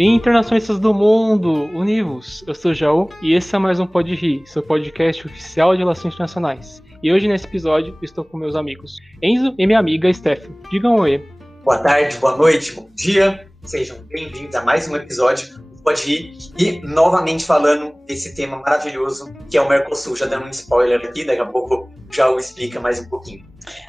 E internacionalistas do mundo, univos! Eu sou o Jaú e esse é mais um Pod Rir, seu podcast oficial de relações internacionais. E hoje nesse episódio estou com meus amigos Enzo e minha amiga Stephanie. Digam oi. Boa tarde, boa noite, bom dia. Sejam bem-vindos a mais um episódio do Pod Rir e novamente falando desse tema maravilhoso que é o Mercosul. Já dando um spoiler aqui, daqui a pouco já o explica mais um pouquinho.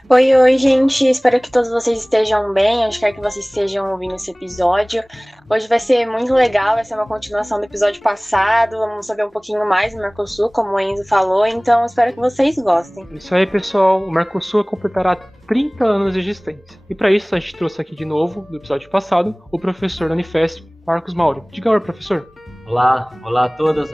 Oi, oi, gente. Espero que todos vocês estejam bem. Eu quero que vocês estejam ouvindo esse episódio. Hoje vai ser muito legal, vai ser uma continuação do episódio passado. Vamos saber um pouquinho mais do Mercosul, como o Enzo falou. Então, espero que vocês gostem. Isso aí, pessoal. O Mercosul completará 30 anos de existência. E para isso, a gente trouxe aqui de novo, do episódio passado, o professor da Unifesp, Marcos Mauro. Diga oi, professor. Olá, olá a todas,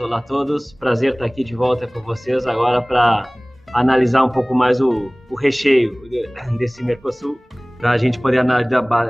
olá a todos. Prazer estar aqui de volta com vocês agora para analisar um pouco mais o, o recheio desse Mercosul, para a gente poder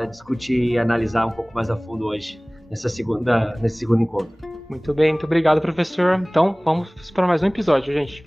discutir e analisar um pouco mais a fundo hoje, nessa segunda, nesse segundo encontro. Muito bem, muito obrigado, professor. Então, vamos para mais um episódio, gente.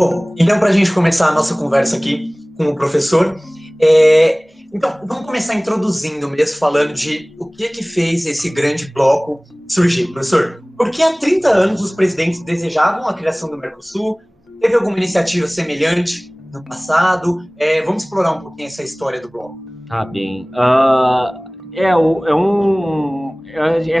Então para a gente começar a nossa conversa aqui com o professor, é, então vamos começar introduzindo mesmo, falando de o que que fez esse grande bloco surgir, professor. Porque há 30 anos os presidentes desejavam a criação do Mercosul, teve alguma iniciativa semelhante no passado? É, vamos explorar um pouquinho essa história do bloco. Tá bem. Uh, é, é, um, é, é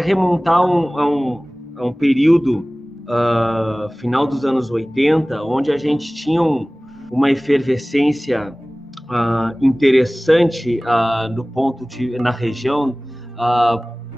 remontar um, a um, a um período uh, final dos anos 80, onde a gente tinha um, uma efervescência uh, interessante uh, ponto de na região,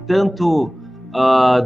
tanto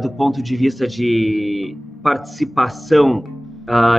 do ponto de vista de participação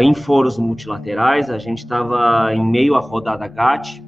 em foros multilaterais. A gente estava em meio à rodada GATT,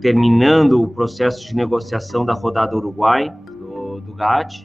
terminando o processo de negociação da rodada Uruguai do, do GATT,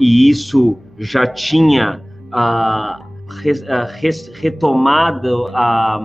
e isso já tinha a, a retomada a,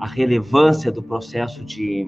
a relevância do processo de,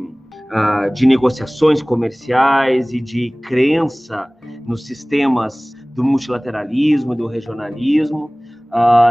de negociações comerciais e de crença nos sistemas do multilateralismo, do regionalismo.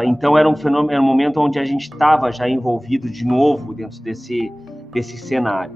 Então era um fenômeno, era um momento onde a gente estava já envolvido de novo dentro desse, desse cenário.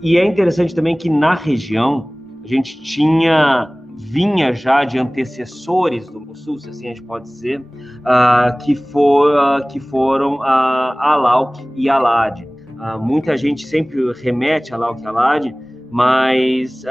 E é interessante também que na região a gente tinha vinha já de antecessores do Mosul, se assim a gente pode dizer, uh, que, for, uh, que foram uh, Alauk e Alad. Uh, muita gente sempre remete a Alauk e Alad, mas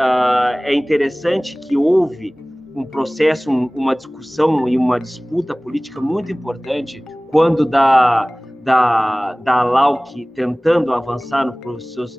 é interessante que houve um processo, um, uma discussão e uma disputa política muito importante quando da da, da Lauk tentando avançar no,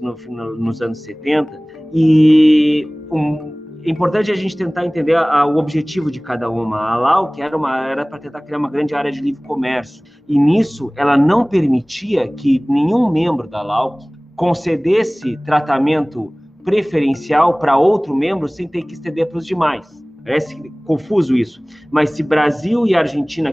no, no, nos anos 70 e um, é importante a gente tentar entender a, a, o objetivo de cada uma. A Lau, que era uma era para tentar criar uma grande área de livre comércio, e nisso ela não permitia que nenhum membro da Lau concedesse tratamento preferencial para outro membro sem ter que estender para os demais. Parece confuso isso. Mas se Brasil e Argentina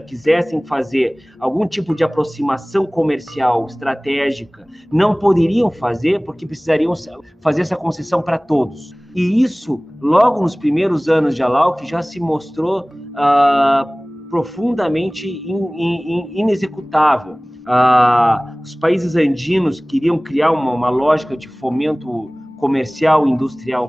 quisessem fazer algum tipo de aproximação comercial estratégica, não poderiam fazer porque precisariam fazer essa concessão para todos. E isso, logo nos primeiros anos de Alauk, já se mostrou uh, profundamente in, in, inexecutável. Uh, os países andinos queriam criar uma, uma lógica de fomento comercial industrial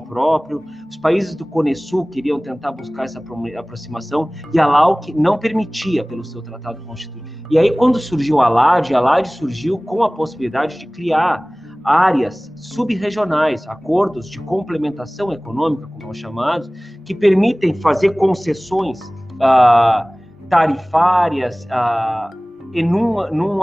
próprio. Os países do Cone Sul queriam tentar buscar essa aproximação e a LAUC não permitia pelo seu tratado constituinte. E aí, quando surgiu a LAD, a LAD surgiu com a possibilidade de criar áreas subregionais, acordos de complementação econômica, como são chamados, que permitem fazer concessões ah, tarifárias ah, em num, num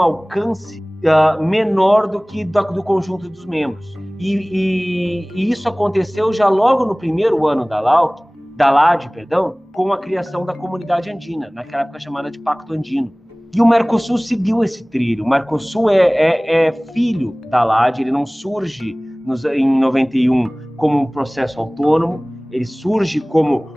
alcance uh, menor do que do, do, conjunto dos membros. E, e, e, isso aconteceu já logo no primeiro ano da LAUC, da LAD, perdão, com a criação da comunidade andina, naquela época chamada de Pacto Andino. E o Mercosul seguiu esse trilho. O Mercosul é, é, é filho da LAD, ele não surge nos, em 91 como um processo autônomo, ele surge como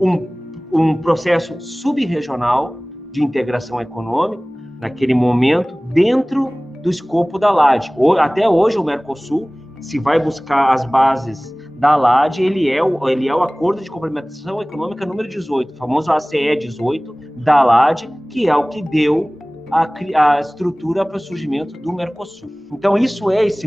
um, um processo subregional de integração econômica, naquele momento, dentro do escopo da LAD. Até hoje, o Mercosul, se vai buscar as bases da LAD, ele é o, ele é o Acordo de Complementação Econômica número 18, o famoso ACE 18 da LAD, que é o que deu a, a estrutura para o surgimento do Mercosul. Então, isso é esse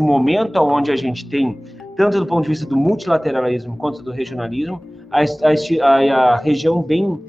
momento onde a gente tem, tanto do ponto de vista do multilateralismo quanto do regionalismo, a, a, a região bem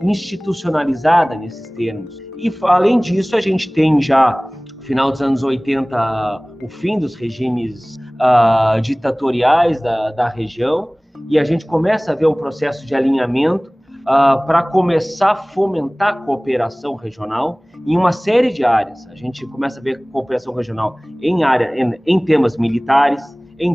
institucionalizada nesses termos. E, além disso, a gente tem já, final dos anos 80, o fim dos regimes uh, ditatoriais da, da região, e a gente começa a ver um processo de alinhamento uh, para começar a fomentar a cooperação regional em uma série de áreas. A gente começa a ver cooperação regional em área em, em temas militares, em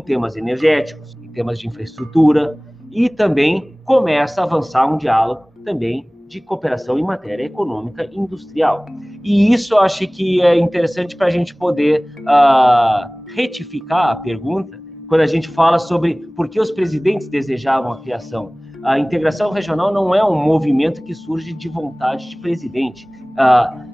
temas energéticos, em temas de infraestrutura e também começa a avançar um diálogo também de cooperação em matéria econômica e industrial. E isso eu acho que é interessante para a gente poder uh, retificar a pergunta quando a gente fala sobre por que os presidentes desejavam a criação. A integração regional não é um movimento que surge de vontade de presidente. Uh,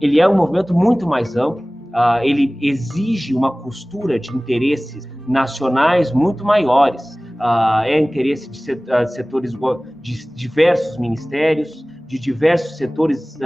ele é um movimento muito mais amplo. Uh, ele exige uma costura de interesses nacionais muito maiores. Uh, é interesse de setores de diversos ministérios, de diversos setores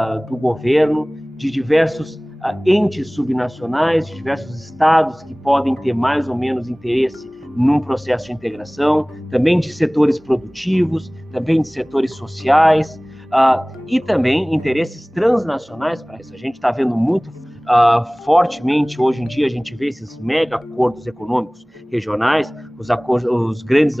do governo, de diversos entes subnacionais, de diversos estados que podem ter mais ou menos interesse num processo de integração, também de setores produtivos, também de setores sociais, uh, e também interesses transnacionais para isso. A gente está vendo muito uh, fortemente hoje em dia, a gente vê esses mega acordos econômicos regionais, os, acordos, os grandes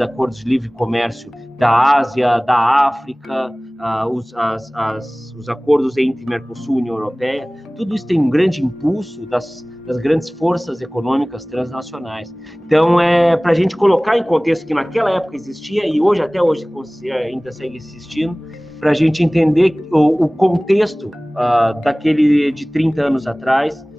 acordos de livre comércio da Ásia, da África, uh, os, as, as, os acordos entre Mercosul e União Europeia, tudo isso tem um grande impulso das das grandes forças econômicas transnacionais. Então, é para a gente colocar em contexto que naquela época existia e hoje, até hoje, ainda segue existindo, para a gente entender o, o contexto uh, daquele de 30 anos atrás,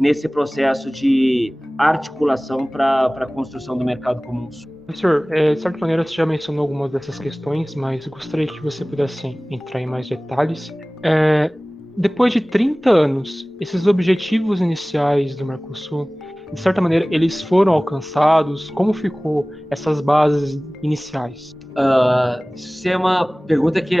nesse processo de articulação para a construção do mercado comum. Professor, é, de certa maneira você já mencionou algumas dessas questões, mas gostaria que você pudesse entrar em mais detalhes. É, depois de 30 anos, esses objetivos iniciais do Mercosul, de certa maneira, eles foram alcançados? Como ficou essas bases iniciais? Uh, isso é uma pergunta que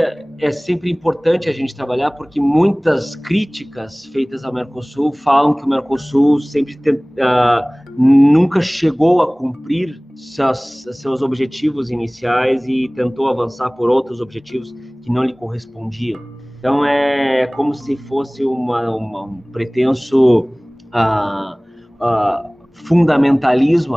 é, é, sempre importante a gente trabalhar, porque muitas críticas feitas ao Mercosul falam que o Mercosul sempre uh, nunca chegou a cumprir seus, seus objetivos iniciais e tentou avançar por outros objetivos que não lhe correspondiam. Então é como se fosse uma, uma um pretenso uh, uh, fundamentalismo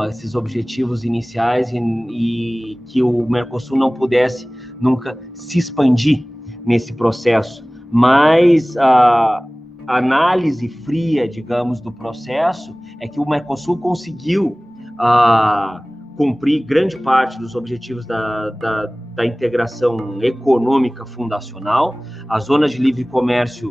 a esses objetivos iniciais e, e, que o Mercosul não pudesse nunca se expandir nesse processo. Mas a análise fria, digamos, do processo é que o Mercosul conseguiu uh, cumprir grande parte dos objetivos da, da, da, integração econômica fundacional. A zona de livre comércio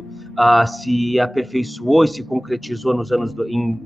uh, se aperfeiçoou e se concretizou nos anos do, em,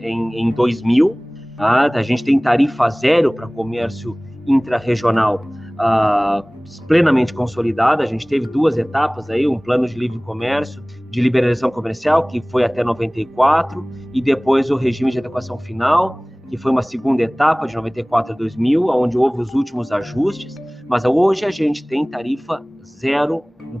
em, em 2000. Tá? A gente tem tarifa zero para comércio intrarregional uh, plenamente consolidada. A gente teve duas etapas aí, um plano de livre comércio, de liberalização comercial, que foi até 94, e depois o regime de adequação final, que foi uma segunda etapa de 94 a 2000, onde houve os últimos ajustes, mas hoje a gente tem tarifa zero no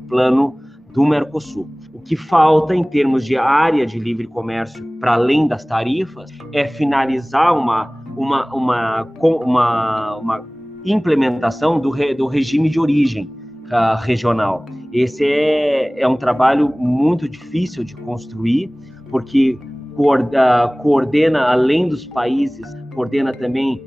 plano do Mercosul. O que falta em termos de área de livre comércio, para além das tarifas, é finalizar uma, uma, uma, uma, uma implementação do, re, do regime de origem uh, regional. Esse é, é um trabalho muito difícil de construir, porque coordena além dos países, coordena também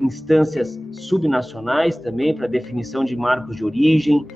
instâncias subnacionais também para definição de marcos de origem,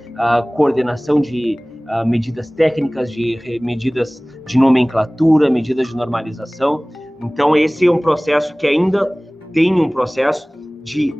coordenação de medidas técnicas, de medidas de nomenclatura, medidas de normalização. Então esse é um processo que ainda tem um processo de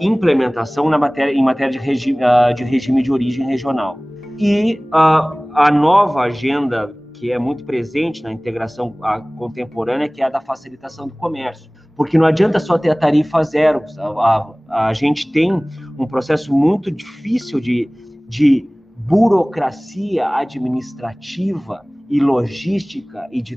implementação na matéria, em matéria de, regi de regime de origem regional. E a nova agenda que é muito presente na integração contemporânea, que é a da facilitação do comércio. Porque não adianta só ter a tarifa zero, a, a, a gente tem um processo muito difícil de, de burocracia administrativa e logística e de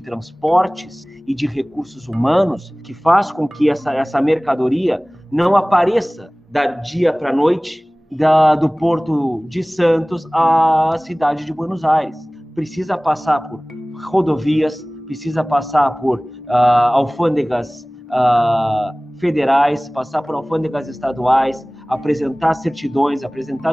transportes e de recursos humanos que faz com que essa, essa mercadoria não apareça da dia para noite da, do Porto de Santos à cidade de Buenos Aires. Precisa passar por rodovias, precisa passar por uh, alfândegas uh, federais, passar por alfândegas estaduais, apresentar certidões, apresentar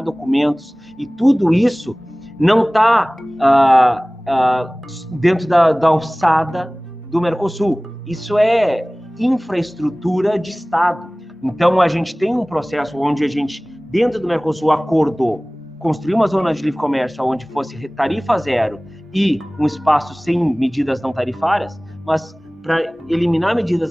documentos, e tudo isso não está uh, dentro da, da alçada do Mercosul. Isso é infraestrutura de Estado. Então, a gente tem um processo onde a gente, dentro do Mercosul, acordou construir uma zona de livre comércio onde fosse tarifa zero e um espaço sem medidas não tarifárias, mas para eliminar medidas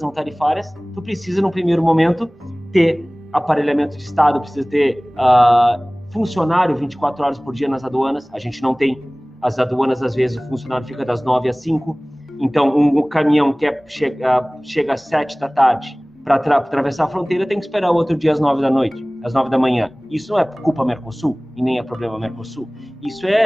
não tarifárias, tu precisa, no primeiro momento, ter aparelhamento de Estado, precisa ter uh, funcionário 24 horas por dia nas aduanas. A gente não tem. As aduanas, às vezes, o funcionário fica das 9 às 5. Então, um, caminhão que é, chega, chega às 7 da tarde para atravessar a fronteira tem que esperar o outro dia às 9 da noite, às 9 da manhã. Isso não é culpa Mercosul e nem é problema Mercosul. Isso é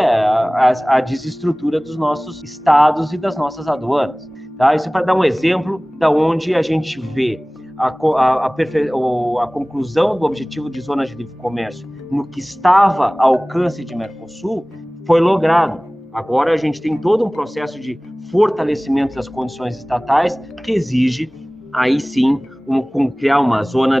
a, a, a desestrutura dos nossos estados e das nossas aduanas. Tá? Isso é para dar um exemplo da onde a gente vê a, a, a, conclusão do objetivo de zonas de livre comércio no que estava ao alcance de Mercosul foi logrado. Agora a gente tem todo um processo de fortalecimento das condições estatais que exige, aí sim, um, criar uma zona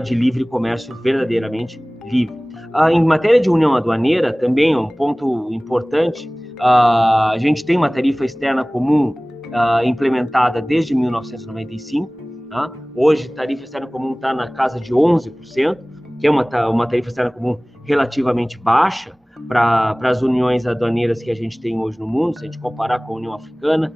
de livre comércio verdadeiramente livre. Ah, em matéria de união aduaneira, também é um ponto importante, ah, a gente tem uma tarifa externa comum uh, implementada desde 1995. Tá? Hoje, tarifa externa comum está na casa de 11%, que é uma, uma tarifa externa comum relativamente baixa para as uniões aduaneiras que a gente tem hoje no mundo, se a gente comparar com a União Africana,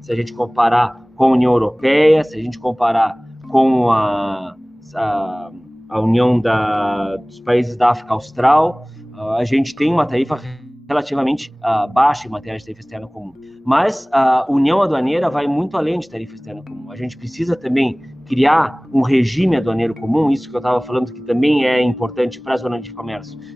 se a gente comparar com a União Europeia, se a gente comparar com a, a, a União da, dos países da África Austral, uh, a gente tem uma tarifa relativamente uh, baixa em matéria de tarifa externa comum. Mas a união aduaneira vai muito além de tarifa externa comum. A gente precisa também criar um regime aduaneiro comum, isso que eu estava falando que também é importante para a zona de comércio,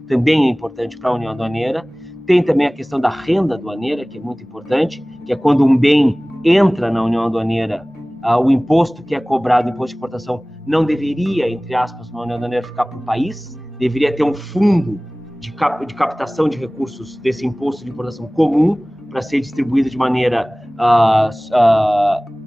também é importante para a união aduaneira. Tem também a questão da renda aduaneira, que é muito importante, que é quando um bem entra na união aduaneira, uh, o imposto que é cobrado, o imposto de importação, não deveria, entre aspas, na união aduaneira ficar para o país, deveria ter um fundo de, cap, de captação de recursos desse imposto de importação comum para ser distribuído de maneira uh, uh,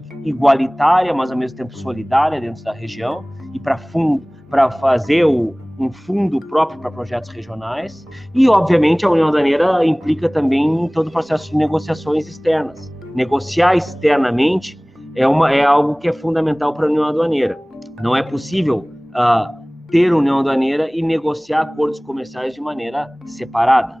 igualitária, mas ao mesmo tempo solidária dentro da região e para fundo para fazer o, um fundo próprio para projetos regionais e obviamente a União Aduaneira implica também todo o processo de negociações externas. Negociar externamente é uma é algo que é fundamental para a União Aduaneira. Não é possível uh, ter união aduaneira e negociar acordos comerciais de maneira separada.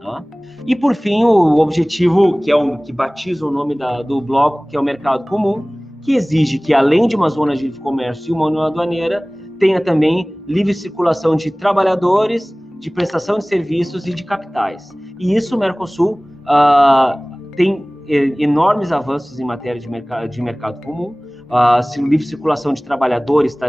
Tá? E por fim, o objetivo que é o que batiza o nome da, do bloco, que é o mercado comum, que exige que além de uma zona de comércio e uma união aduaneira, tenha também livre circulação de trabalhadores, de prestação de serviços e de capitais. E isso o Mercosul uh, tem enormes avanços em matéria de mercado, de mercado comum, a livre circulação de trabalhadores está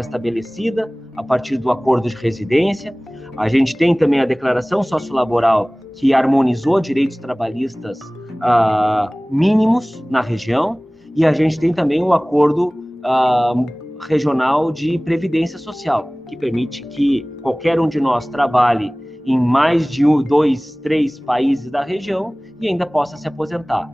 estabelecida a partir do acordo de residência. A gente tem também a declaração sociolaboral que harmonizou direitos trabalhistas uh, mínimos na região e a gente tem também o acordo uh, regional de previdência social que permite que qualquer um de nós trabalhe em mais de um, dois, três países da região e ainda possa se aposentar.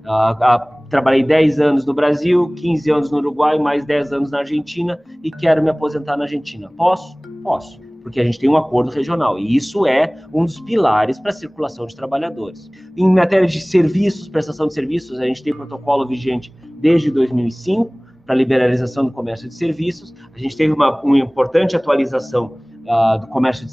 Uh, trabalhei 10 anos no Brasil, 15 anos no Uruguai, mais 10 anos na Argentina e quero me aposentar na Argentina. Posso? Posso, porque a gente tem um acordo regional e isso é um dos pilares para a circulação de trabalhadores. Em matéria de serviços, prestação de serviços, a gente tem protocolo vigente desde 2005 para liberalização do comércio de serviços. A gente teve uma, uma importante atualização uh, do comércio de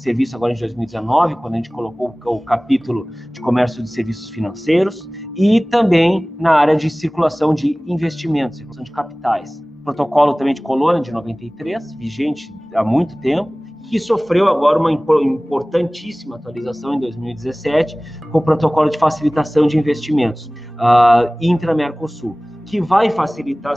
serviços agora em 2019, quando a gente colocou o capítulo de comércio de serviços financeiros, e também na área de circulação de investimentos, circulação de capitais. Protocolo também de Colônia de 93, vigente há muito tempo, que sofreu agora uma importantíssima atualização em 2017 com o protocolo de facilitação de investimentos uh, intra-Mercosul, que vai facilitar a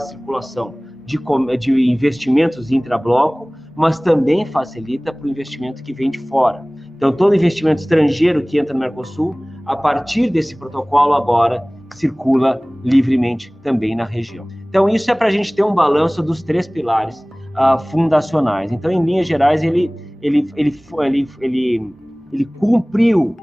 circulação de, de investimentos intra-bloco, mas também facilita para o investimento que vem de fora. Então, todo investimento estrangeiro que entra no Mercosul, a partir desse protocolo agora, circula livremente também na região. Então, isso é para a gente ter um balanço dos três pilares uh, fundacionais. Então, em linhas gerais, ele, ele, ele, ele, ele, ele cumpriu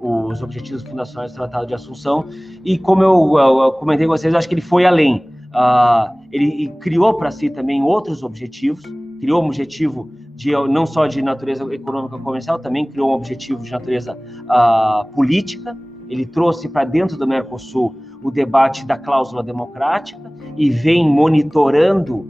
os objetivos fundacionais do Tratado de Assunção e, como eu, eu, eu comentei com vocês, acho que ele foi além. Uh, ele criou para si também outros objetivos, criou um objetivo de, não só de natureza econômica comercial, também criou um objetivo de natureza uh, política. Ele trouxe para dentro do Mercosul o debate da cláusula democrática e vem monitorando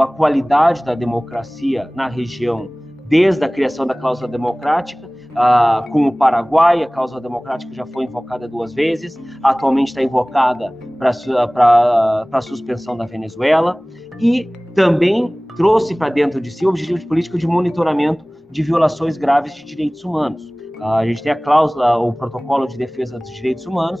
a qualidade da democracia na região desde a criação da cláusula democrática, uh, com o Paraguai, a cláusula democrática já foi invocada duas vezes, atualmente está invocada para a suspensão da Venezuela, e também trouxe para dentro de si o objetivo político de monitoramento de violações graves de direitos humanos. Uh, a gente tem a cláusula, o protocolo de defesa dos direitos humanos,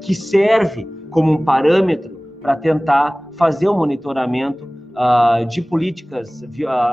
que serve como um parâmetro para tentar fazer o monitoramento uh, de políticas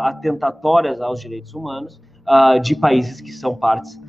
atentatórias aos direitos humanos uh, de países que são partes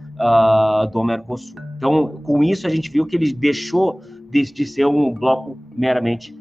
do Mercosul. Então, com isso, a gente viu que ele deixou de, de ser um bloco meramente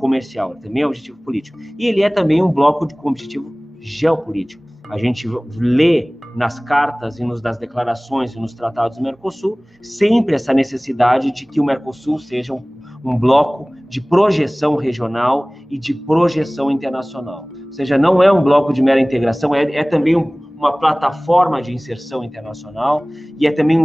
comercial, também é um objetivo político. E ele é também um bloco de, com objetivo geopolítico. A gente lê nas cartas e nos, das declarações e nos tratados do Mercosul sempre essa necessidade de que o Mercosul seja um um bloco de projeção regional e de projeção internacional. Ou seja, não é um bloco de mera integração, é, é também um, uma plataforma de inserção internacional e é também um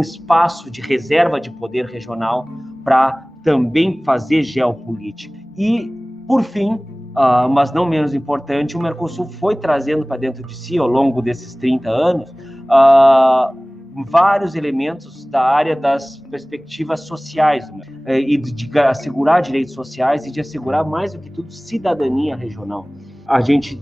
espaço de reserva de poder regional para também fazer geopolítica. E, por fim, uh, mas não menos importante, o Mercosul foi trazendo para dentro de si, ao longo desses 30 anos, uh, vários elementos da área das perspectivas sociais né? é, e de assegurar direitos sociais e de assegurar, mais do que tudo, cidadania regional. A gente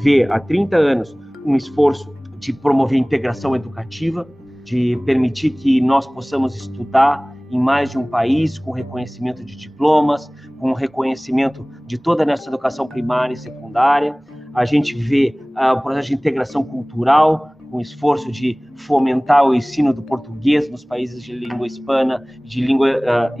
vê há 30 anos um esforço de promover integração educativa, de permitir que nós possamos estudar em mais de um país, com reconhecimento de diplomas, com reconhecimento de toda a nossa educação primária e secundária. A gente vê uh, o processo de integração cultural, com esforço de fomentar o ensino do português nos países de língua hispana, de língua uh,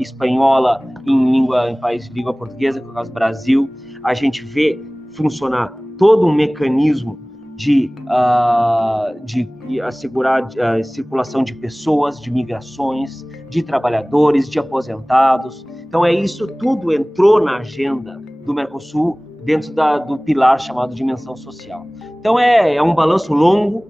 espanhola em língua em países de língua portuguesa, como é o Brasil, a gente vê funcionar todo um mecanismo de, uh, de assegurar a uh, circulação de pessoas, de migrações, de trabalhadores, de aposentados. Então, é isso tudo entrou na agenda do Mercosul dentro da, do pilar chamado dimensão social. Então é, é um balanço longo,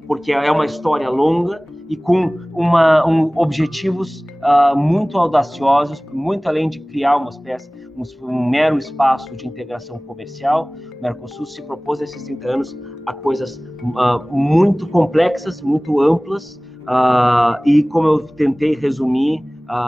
porque é uma história longa e com uma, um, objetivos uh, muito audaciosos, muito além de criar uma espécie, um, um, mero espaço de integração comercial. O Mercosul se propôs esses 30 anos a coisas uh, muito complexas, muito amplas, uh, e como eu tentei resumir,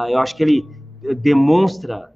eu acho que ele demonstra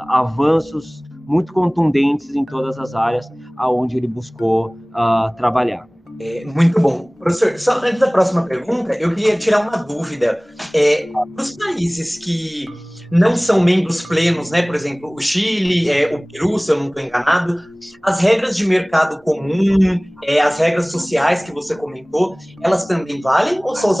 avanços muito contundentes em todas as áreas aonde ele buscou uh, trabalhar. É, muito bom. Professor, só antes da próxima pergunta, eu queria tirar uma dúvida. É, os países que não são membros plenos, né, por exemplo, o Chile, é, o Peru, se eu não estou enganado, as regras de mercado comum, é, as regras sociais que você comentou, elas também valem ou só os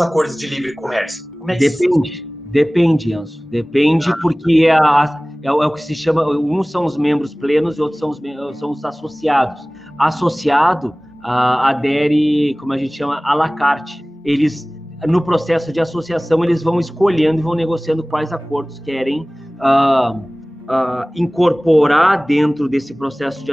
acordos de livre comércio? É depende, depende, Anso. Depende ah. porque a, é, é, o que se chama, uns são os membros plenos e outros são os, são os associados. Associado uh, adere, como a gente chama, à la carte. Eles, no processo de associação, eles vão escolhendo e vão negociando quais acordos querem uh, uh, incorporar dentro desse processo de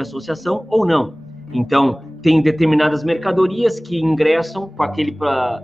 associação ou não. Então, tem determinadas mercadorias que ingressam com aquele pra,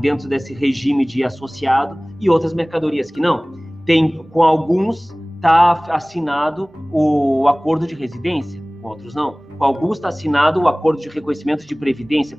dentro desse regime de associado e outras mercadorias que não. Tem com alguns está assinado o acordo de residência, com outros não. Com alguns está assinado o acordo de reconhecimento de previdência,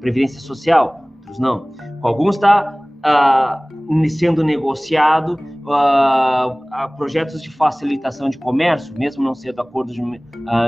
previdência social, outros não. Com alguns está ah, sendo negociado uh, projetos de facilitação de comércio, mesmo não sendo acordo de, uh,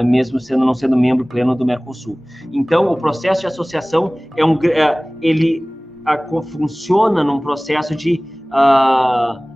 mesmo sendo não sendo membro pleno do Mercosul. Então, o processo de associação é um, uh, ele funciona num processo de uh,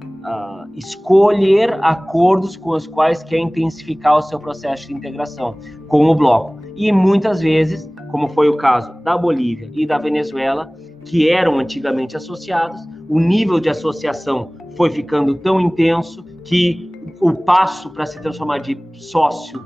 escolher acordos com os quais quer intensificar o seu processo de integração com o bloco. E muitas vezes, como foi o caso da Bolívia e da Venezuela, que eram antigamente associados, o nível de associação foi ficando tão intenso que o passo para se transformar de sócio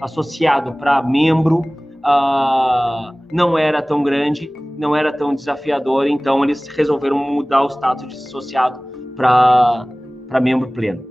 associado para membro uh, não era tão grande, não era tão desafiador, então eles resolveram mudar o status de associado para membro pleno.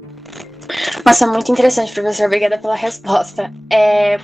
Nossa, muito interessante, professor. Obrigada pela resposta. É,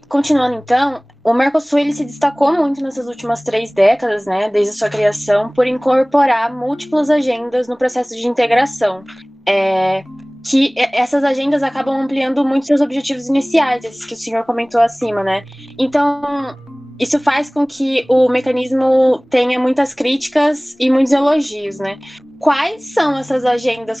continuando então, o Mercosul ele se destacou muito nessas últimas três décadas, né, desde sua criação, por incorporar múltiplas agendas no processo de integração. É, que essas agendas acabam ampliando muito seus objetivos iniciais, esses que o senhor comentou acima, né? Então, isso faz com que o mecanismo tenha muitas críticas e muitos elogios, né? Quais são essas agendas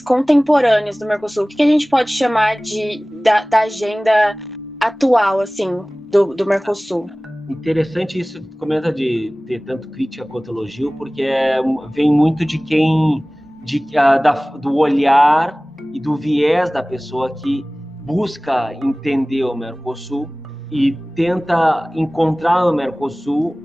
contemporâneas do Mercosul? O que a gente pode chamar de, da, da agenda atual, assim, do, do Mercosul? Interessante isso que comenta de ter tanto crítica quanto elogio, porque é, vem muito de quem, de, da, do olhar e do viés da pessoa que busca entender o Mercosul e tenta encontrar no Mercosul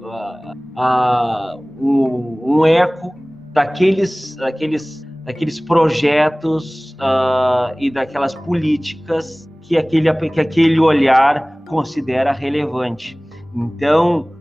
uh, uh, um, um, eco daqueles, daqueles, daqueles projetos uh, e daquelas políticas que aquele, que aquele olhar considera relevante. Então,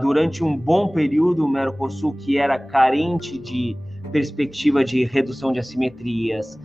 durante um bom período, o Mercosul, que era carente de perspectiva de redução de assimetrias,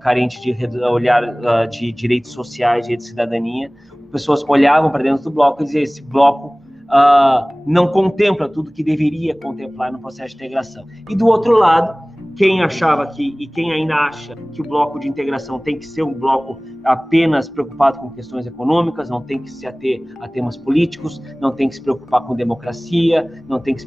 carente de olhar de direitos sociais, de cidadania, pessoas olhavam para dentro do bloco e diziam: esse bloco uh, não contempla tudo que deveria contemplar no processo de integração. E do outro lado, quem achava que, e quem ainda acha que o bloco de integração tem que ser um bloco apenas preocupado com questões econômicas, não tem que se ater a temas políticos, não tem que se preocupar com democracia, não tem que se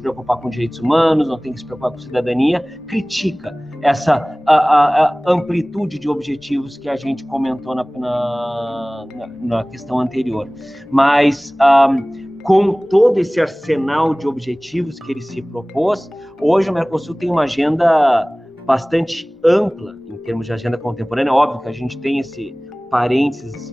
preocupar com direitos humanos, não tem que se preocupar com cidadania, critica essa a, a, a amplitude de objetivos que a gente comentou na, na, na questão anterior. Mas. Um, com todo esse arsenal de objetivos que ele se propôs, hoje o Mercosul tem uma agenda bastante ampla em termos de agenda contemporânea. Óbvio que a gente tem esse parênteses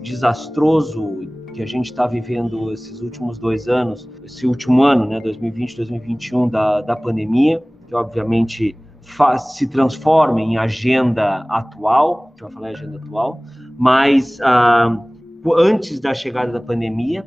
desastroso que a gente está vivendo esses últimos dois anos, esse último ano, né, 2020, 2021, da, da pandemia, que obviamente faz, se transforma em agenda atual, a gente vai falar em agenda atual, mas ah, antes da chegada da pandemia,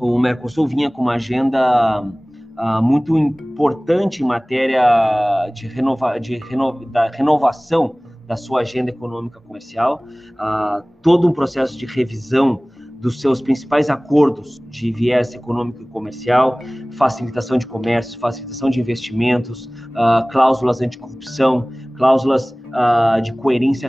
o Mercosul vinha com uma agenda uh, muito importante em matéria de, renova, de renova, da renovação da sua agenda econômica comercial, uh, todo um processo de revisão dos seus principais acordos de viés econômico e comercial, facilitação de comércio, facilitação de investimentos, uh, cláusulas anticorrupção, cláusulas uh, de coerência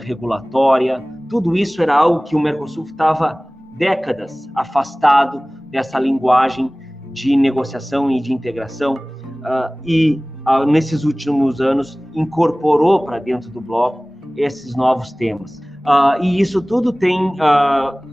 regulatória, tudo isso era algo que o Mercosul estava décadas afastado dessa linguagem de negociação e de integração uh, e uh, nesses últimos anos incorporou para dentro do bloco esses novos temas. Uh, e isso tudo tem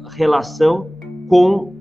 relação com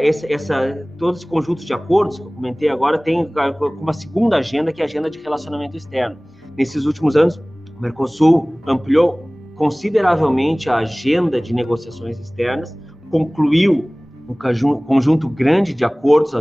essa, essa, todo esse conjunto de acordos que eu comentei agora tem uma segunda agenda que é a agenda de relacionamento externo. Nesses últimos anos, o Mercosul ampliou consideravelmente a agenda de negociações externas, concluiu um conjunto grande de acordos,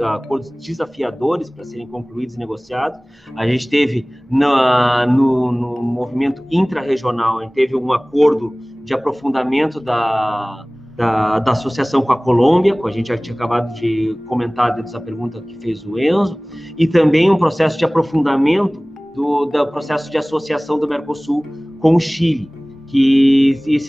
acordos desafiadores para serem concluídos e negociados. A gente teve na, no, no movimento intra-regional, a gente teve um acordo de aprofundamento da, da, da, associação com a Colômbia, que a gente já tinha acabado de comentar dentro dessa pergunta que fez o Enzo, e também um processo de aprofundamento do, do processo de associação do Mercosul com o Chile que isso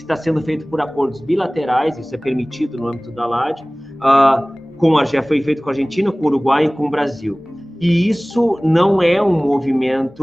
está sendo feito por acordos bilaterais, isso é permitido no âmbito da LAD, uh, com a, já foi feito com a Argentina, com o Uruguai e com o Brasil. E isso não é um movimento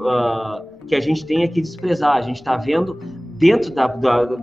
uh, que a gente tenha que desprezar. A gente está vendo dentro, da, da, do,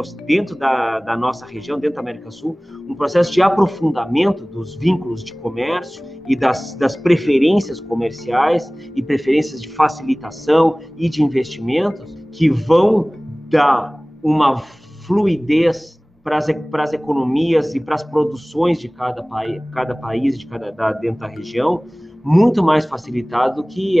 dentro da, da, nossa região, dentro da América Sul, um processo de aprofundamento dos vínculos de comércio e das, das preferências comerciais e preferências de facilitação e de investimentos que vão dar uma fluidez para as, para as economias e para as produções de cada, país, cada país, de cada da, dentro da região, muito mais facilitado do que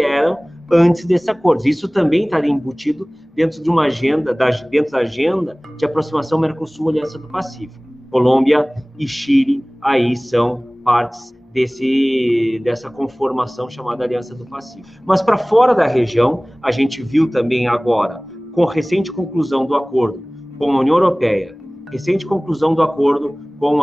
eram antes desse acordo. Isso também estaria embutido dentro de uma agenda, da, dentro da agenda de aproximação Mercosul-Aliança do Pacífico. Colômbia e Chile aí são partes desse, dessa conformação chamada Aliança do Pacífico. Mas para fora da região, a gente viu também agora, com a recente conclusão do acordo com a União Europeia, recente conclusão do acordo com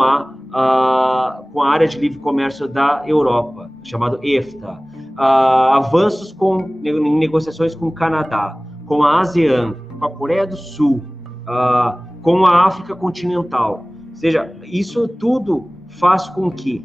a uh, com a área de livre comércio da Europa, chamado EFTA, uh, avanços com em negociações com o Canadá, com a ASEAN, com a Coreia do Sul, uh, com a África continental. Ou seja, isso tudo faz com que,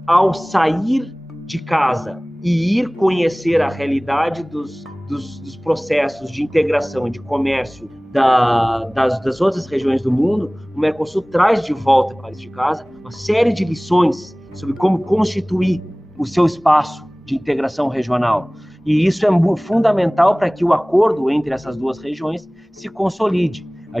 ao sair de casa e ir conhecer a realidade dos, dos, dos processos de integração e de comércio da, das, das, outras regiões do mundo, o Mercosul traz de volta para de casa uma série de lições sobre como constituir o seu espaço de integração regional. E isso é fundamental para que o acordo entre essas duas regiões se consolide. A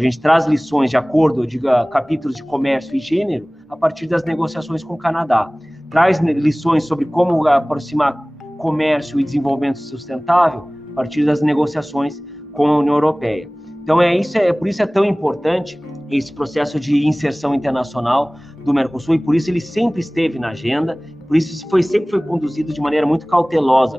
gente traz lições de acordo, diga, capítulos de comércio e gênero, a partir das negociações com o Canadá. Traz lições sobre como aproximar comércio e desenvolvimento sustentável a partir das negociações com a União Europeia. Então é isso, é por isso é tão importante esse processo de inserção internacional do Mercosul e por isso ele sempre esteve na agenda, por isso foi sempre foi conduzido de maneira muito cautelosa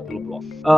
pelo bloco. Uh,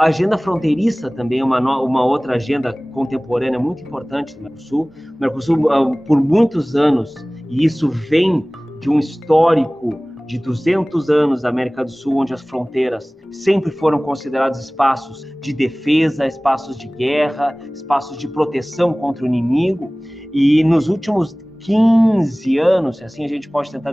a agenda fronteiriça também é uma, uma outra agenda contemporânea muito importante do Mercosul. O Mercosul uh, por muitos anos e isso vem de um histórico de 200 anos da América do Sul, onde as fronteiras sempre foram considerados espaços de defesa, espaços de guerra, espaços de proteção contra o inimigo. E nos últimos 15 anos, assim a gente pode tentar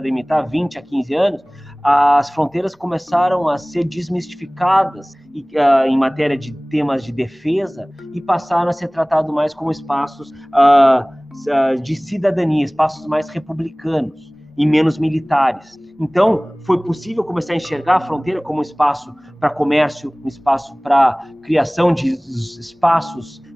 delimitar, 20 a 15 anos, as fronteiras começaram a ser desmistificadas uh, em matéria de temas de defesa e passaram a ser tratados mais como espaços uh, de cidadania, espaços mais republicanos e menos militares. Então, foi possível começar a enxergar a fronteira como um espaço para comércio, um espaço para criação de espaços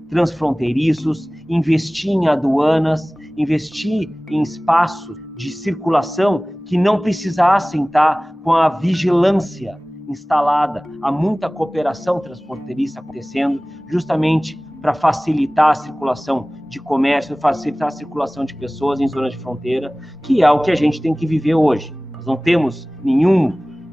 transfronteiriços, investir em aduanas, investir em espaços de circulação que não precisassem estar com a vigilância instalada. Há muita cooperação transporteirista acontecendo, justamente para facilitar a circulação de comércio, facilitar a circulação de pessoas em zonas de fronteira, que é o que a gente tem que viver hoje. Nós não temos nenhum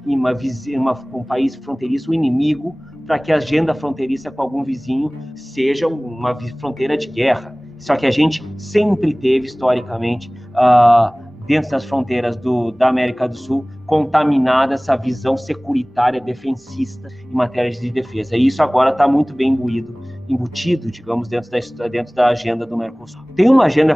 uma, uma, um país fronteiriço inimigo para que a agenda fronteiriça com algum vizinho seja uma fronteira de guerra. Só que a gente sempre teve, historicamente, uh, dentro das fronteiras do, da América do Sul, contaminada essa visão securitária defensista em matéria de defesa. E isso agora está muito bem imbuído, embutido, digamos, dentro da, dentro da agenda do Mercosul. Tem uma agenda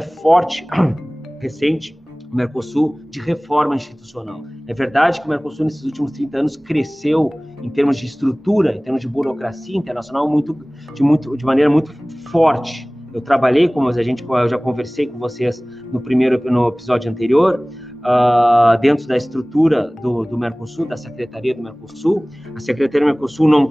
forte, recente, o Mercosul, de reforma institucional. É verdade que o Mercosul, nesses últimos 30 anos, cresceu em termos de estrutura, em termos de burocracia internacional, muito, de, muito, de maneira muito forte. Eu trabalhei, como a gente, eu já conversei com vocês no primeiro no episódio anterior, uh, dentro da estrutura do, do Mercosul, da Secretaria do Mercosul. A Secretaria do Mercosul não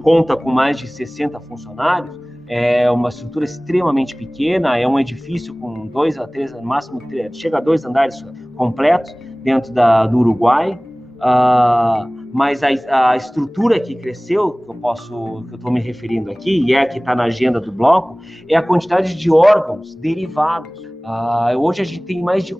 conta com mais de 60 funcionários, é uma estrutura extremamente pequena, é um edifício com dois a três, no máximo três, chega a dois andares completos dentro da, do Uruguai. Uh, mas a, a, estrutura que cresceu, que eu posso, que eu estou me referindo aqui, e é a que está na agenda do bloco, é a quantidade de órgãos derivados. Uh, hoje a gente tem mais de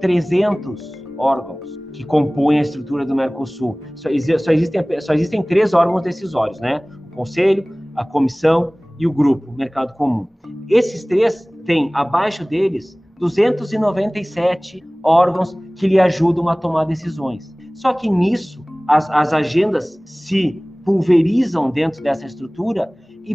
300 órgãos que compõem a estrutura do Mercosul. Só, só, existem, só existem três órgãos decisórios, né? O Conselho, a Comissão e o Grupo, o Mercado Comum. Esses três têm, abaixo deles, 297 órgãos que lhe ajudam a tomar decisões. Só que nisso, as, as agendas se pulverizam dentro dessa estrutura e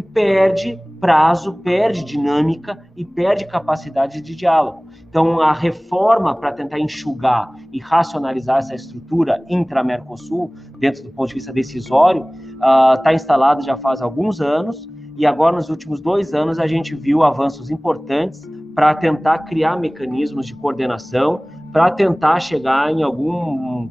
perde prazo, perde dinâmica e perde capacidade de diálogo. Então, a reforma para tentar enxugar e racionalizar essa estrutura intra-Mercosul, dentro do ponto de vista decisório, está ah, uh, instalada já faz alguns anos, e agora, nos últimos dois anos, a gente viu avanços importantes para tentar criar mecanismos de coordenação para tentar chegar em algum,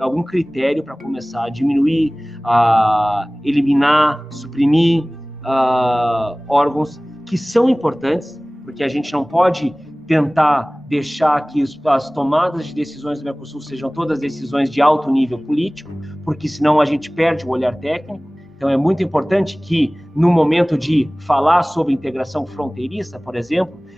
algum critério para começar a diminuir, a eliminar, suprimir uh, órgãos que são importantes, porque a gente não pode tentar deixar que as tomadas de decisões do Mercosul sejam todas decisões de alto nível político, porque senão a gente perde o olhar técnico. Então é muito importante que no momento de falar sobre integração fronteiriça, por exemplo,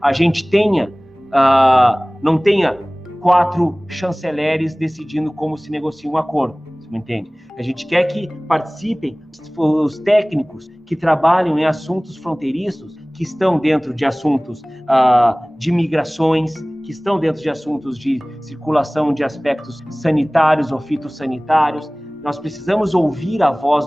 a gente tenha uh, não tenha quatro chanceleres decidindo como se negocia um acordo. Entende? A gente quer que participem os técnicos que trabalham em assuntos fronteiriços, que estão dentro de assuntos uh, de migrações, que estão dentro de assuntos de circulação de aspectos sanitários ou fitossanitários. Nós precisamos ouvir a voz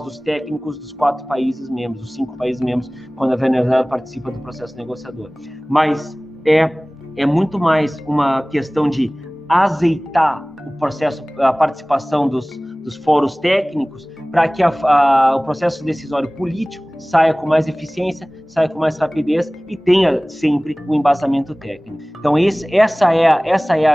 dos técnicos dos quatro países membros, os cinco países membros, quando a Venezuela participa do processo negociador. Mas é, é muito mais uma questão de azeitar o processo, a participação dos, dos fóruns técnicos, para que a, a, o processo decisório político saia com mais eficiência, saia com mais rapidez e tenha sempre o embasamento técnico. Então, esse, essa, é a, essa é a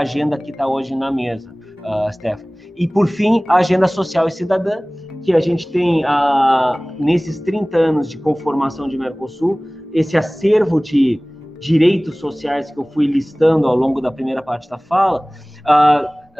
agenda que está hoje na mesa, uh, Stefan. E, por fim, a agenda social e cidadã, que a gente tem, uh, nesses 30 anos de conformação de Mercosul, esse acervo de direitos sociais que eu fui listando ao longo da primeira parte da fala,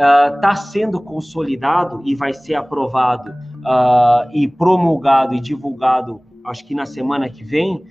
está uh, uh, sendo consolidado e vai ser aprovado uh, e promulgado e divulgado, acho que na semana que vem,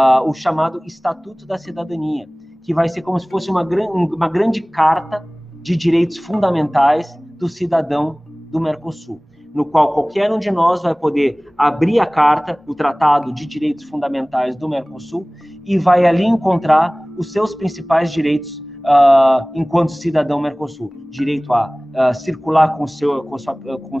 o chamado Estatuto da Cidadania, que vai ser como se fosse uma, gran uma grande carta de direitos fundamentais do cidadão do Mercosul no qual qualquer um de nós vai poder abrir a carta, o Tratado de Direitos Fundamentais do Mercosul, e vai ali encontrar os seus principais direitos uh, enquanto cidadão Mercosul. Direito a uh, circular com, seu, com, sua, com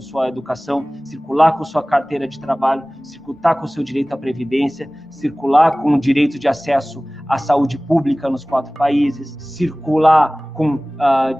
sua educação, circular com sua carteira de trabalho, circular com seu direito à previdência, circular com o direito de acesso à saúde pública nos quatro países, circular com a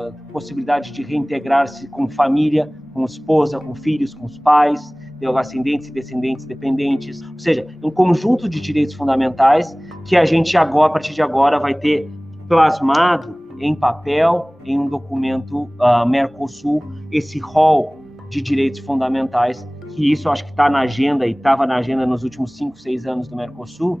uh, possibilidade de reintegrar-se com família, com esposa, com filhos, com os pais, ascendentes e descendentes dependentes, ou seja, um conjunto de direitos fundamentais que a gente agora, a partir de agora, vai ter plasmado em papel, em um documento uh, Mercosul, esse rol de direitos fundamentais, que isso acho que está na agenda e estava na agenda nos últimos cinco, seis anos do Mercosul,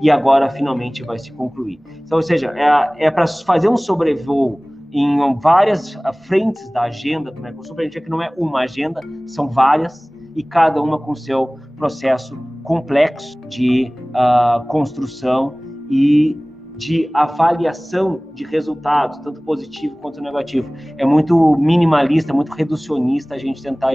e agora finalmente vai se concluir. Então, ou seja, é, é para fazer um sobrevoo em várias frentes da agenda do Mercosul, para a gente ver que não é uma agenda, são várias, e cada uma com seu processo complexo de uh, construção e de avaliação de resultados, tanto positivo quanto negativo. É muito minimalista, muito reducionista a gente tentar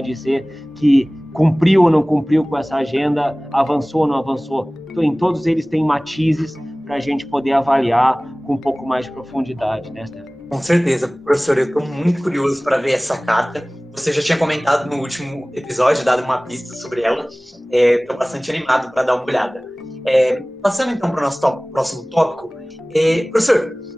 dizer que cumpriu ou não cumpriu com essa agenda, avançou ou não avançou. Então, em todos eles tem matizes para a gente poder avaliar com um pouco mais de profundidade, né, Stefano? Com certeza, professor, eu estou muito curioso para ver essa carta. Você já tinha comentado no último episódio, dado uma pista sobre ela. Estou é, bastante animado para dar uma olhada. É, passando então para o nosso próximo tópico, é, professor,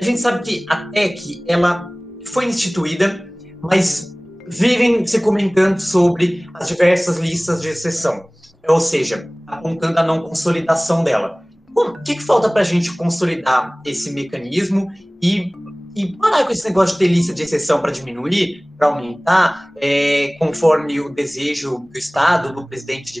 a gente sabe que a TEC ela foi instituída, mas vivem se comentando sobre as diversas listas de exceção, ou seja, apontando a não consolidação dela. Bom, o que, que falta para a gente consolidar esse mecanismo e e parar com esse negócio de lista de exceção para diminuir, para aumentar, é, conforme o desejo do Estado, do presidente de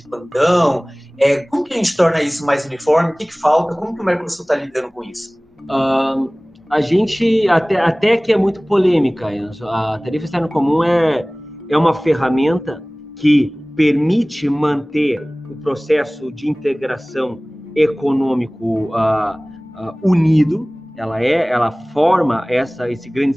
plantão? É, como que a gente torna isso mais uniforme? O que, que falta? Como que o Mercosul está lidando com isso? Uh, a gente, até, até que é muito polêmica, a tarifa externa comum é, é uma ferramenta que permite manter o processo de integração econômico uh, uh, unido, ela é, ela forma essa esse grande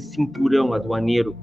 cinturão aduaneiro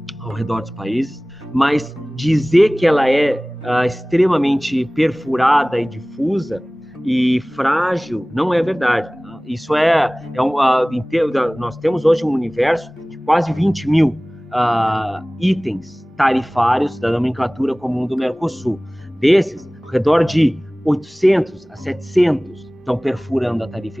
ao redor dos países, mas dizer que ela é uh, extremamente perfurada e difusa e frágil não é verdade. Tá? Isso é, é um, uh, nós temos hoje um universo de quase 20 mil uh, itens tarifários da nomenclatura comum do Mercosul. Desses, ao redor de 800 a 700 estão perfurando a tarifa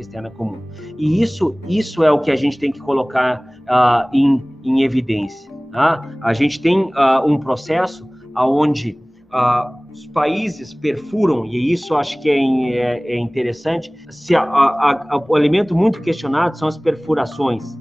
externa comum. E isso, isso é o que a gente tem que colocar uh, em, em evidência. Tá? A gente tem uh, um processo onde uh, os países perfuram, e isso acho que é, é, é interessante, se a, a, a, o elemento muito questionado são as perfurações,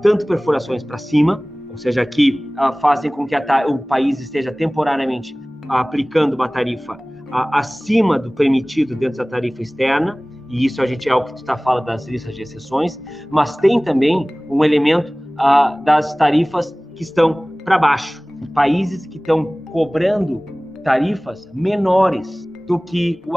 tanto perfurações para cima, ou seja, que fazem com que o país esteja temporariamente aplicando uma tarifa acima do permitido dentro da tarifa externa, e isso a gente é o que tu está falando das listas de exceções, mas tem também um elemento ah, das tarifas que estão para baixo, países que estão cobrando tarifas menores do que o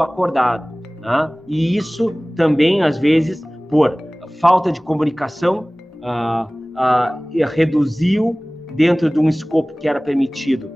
acordado. Né? E isso também, às vezes, por falta de comunicação, ah, ah, reduziu dentro de um escopo que era permitido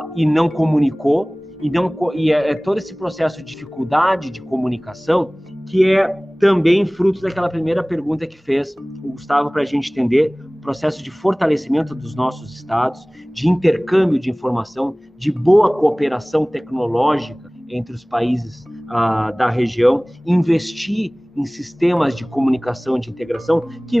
e não comunicou, e, não, e é, é todo esse processo de dificuldade de comunicação que é também fruto daquela primeira pergunta que fez o Gustavo para a gente entender o processo de fortalecimento dos nossos estados, de intercâmbio de informação, de boa cooperação tecnológica entre os países uh, da região, investir em sistemas de comunicação de integração que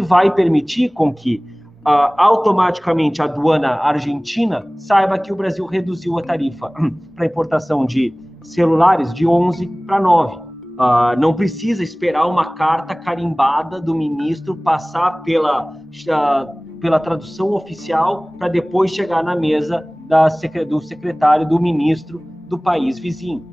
vai permitir com que uh, automaticamente a aduana argentina saiba que o Brasil reduziu a tarifa para importação de celulares de 11 para 9. Uh, não precisa esperar uma carta carimbada do ministro passar pela, uh, pela tradução oficial para depois chegar na mesa da, do secretário, do ministro do país vizinho.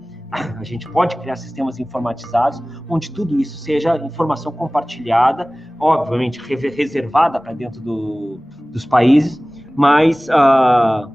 A gente pode criar sistemas informatizados onde tudo isso seja informação compartilhada, obviamente reservada para dentro do, dos países, mas uh,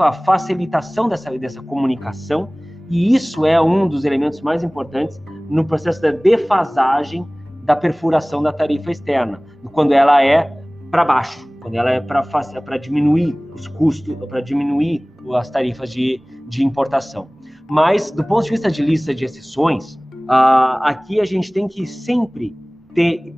a facilitação dessa, dessa comunicação, e isso é um dos elementos mais importantes no processo da defasagem da perfuração da tarifa externa, quando ela é para baixo, quando ela é para diminuir os custos, para diminuir as tarifas de, de importação. Mas, do ponto de vista de lista de exceções, uh, aqui a gente tem que sempre ter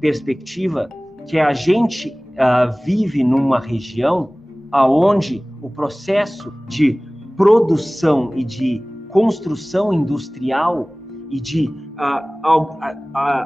perspectiva que a gente uh, vive numa região aonde o processo de produção e de construção industrial e de uh,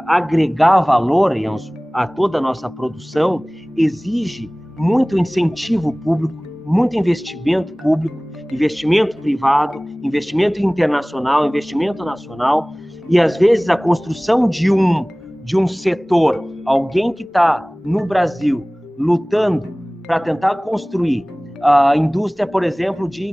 agregar valor, Enzo, a toda a nossa produção exige muito incentivo público, muito investimento público investimento privado, investimento internacional, investimento nacional, e às vezes a construção de um, de um setor, alguém que está no Brasil lutando para tentar construir a indústria, por exemplo, de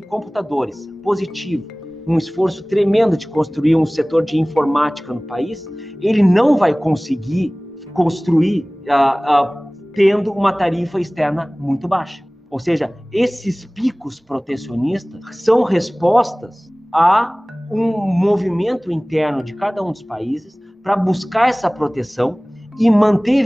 computadores, positivo, um esforço tremendo de construir um setor de informática no país, ele não vai conseguir construir uh, uh, tendo uma tarifa externa muito baixa. Ou seja, esses picos protecionistas são respostas a um movimento interno de cada um dos países para buscar essa proteção e manter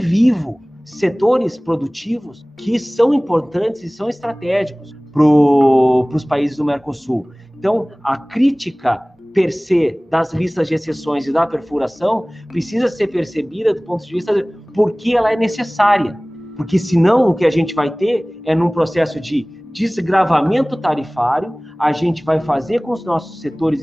vivo setores produtivos que são importantes e são estratégicos para os países do Mercosul. Então, a crítica per se das listas de exceções e da perfuração precisa ser percebida do ponto de vista de por que ela é necessária porque senão o que a gente vai ter é num processo de desgravamento tarifário, a gente vai fazer com que os nossos setores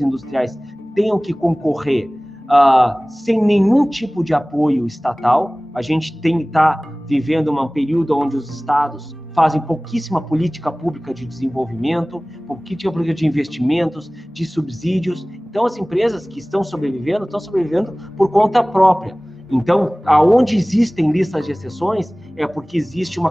industriais tenham que concorrer uh, sem nenhum tipo de apoio estatal. A gente tem que estar tá vivendo um período onde os estados fazem pouquíssima política pública de desenvolvimento, pouquíssima política de investimentos, de subsídios. Então, as empresas que estão sobrevivendo, estão sobrevivendo por conta própria. Então, aonde existem listas de exceções, é porque existe uma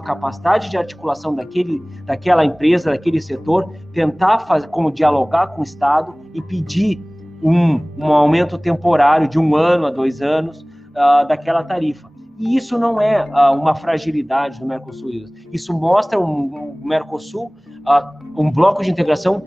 capacidade de articulação daquele, daquela empresa, daquele setor, tentar fazer, como dialogar com o Estado e pedir um, um aumento temporário de um ano a dois anos uh, daquela tarifa. E isso não é uh, uma fragilidade do Mercosul. Isso mostra um, um Mercosul, uh, um bloco de integração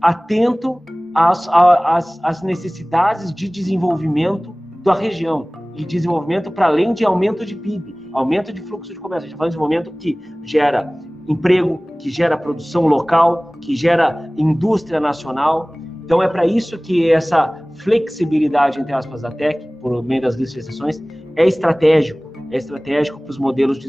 atento às, às, às necessidades de desenvolvimento da região de desenvolvimento para além de aumento de PIB, aumento de fluxo de comércio. A gente está falando de momento que gera emprego, que gera produção local, que gera indústria nacional. Então é para isso que essa flexibilidade, entre aspas, da TEC, por meio das listas de exceções, é estratégico. É estratégico para os modelos de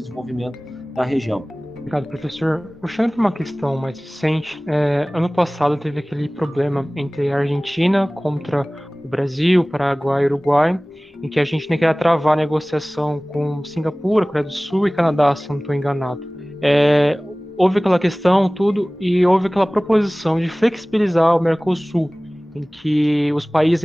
desenvolvimento da região. Obrigado, professor. Puxando para uma questão mais recente, é, ano passado teve aquele problema entre a Argentina contra o Brasil, Paraguai e Uruguai, em que a gente nem queria travar a negociação com Singapura, Coreia do Sul e Canadá, se não estou enganado. É, houve aquela questão, tudo, e houve aquela proposição de flexibilizar o Mercosul, em que os países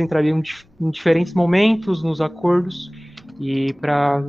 entrariam em diferentes momentos nos acordos, e para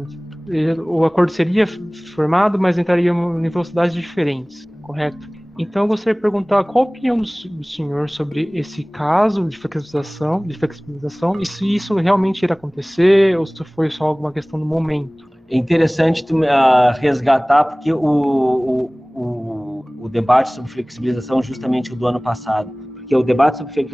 o acordo seria formado, mas entrariam em velocidades diferentes, correto? Então eu gostaria de perguntar qual a opinião do, senhor sobre esse caso de flexibilização, de flexibilização e se isso realmente irá acontecer ou se foi só alguma questão do momento. É interessante tu, uh, resgatar porque o, o, o, o, debate sobre flexibilização justamente o do ano passado, porque o debate sobre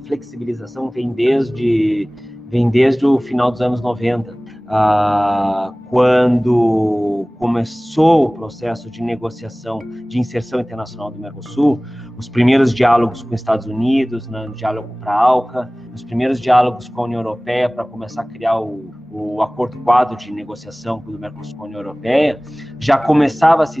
flexibilização vem desde vem desde o final dos anos 90, ah, quando começou o processo de negociação de inserção internacional do Mercosul, os primeiros diálogos com os Estados Unidos, né, diálogo para a ALCA, os primeiros diálogos com a União Europeia para começar a criar o, o acordo quadro de negociação do Mercosul com a União Europeia, já começava a se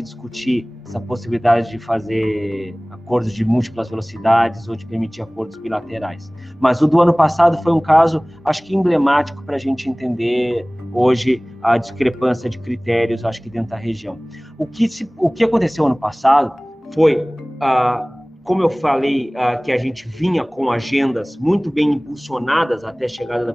discutir essa possibilidade de fazer acordos de múltiplas velocidades ou de permitir acordos bilaterais. Mas o do ano passado foi um caso, acho que emblemático para a gente entender hoje a discrepância de critérios, acho que dentro da região. O que, se, o que aconteceu ano passado foi, ah, como eu falei, ah, que a gente vinha com agendas muito bem impulsionadas até a chegada da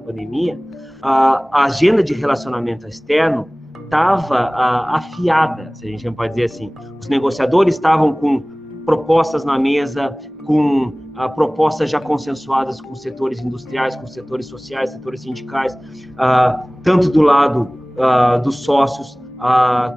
pandemia, ah, a agenda de relacionamento externo estava ah, afiada, se a gente pode dizer assim. Os negociadores estavam com propostas na mesa, com ah, propostas já consensuadas com setores industriais, com setores sociais, setores sindicais, ah, tanto do lado ah, dos sócios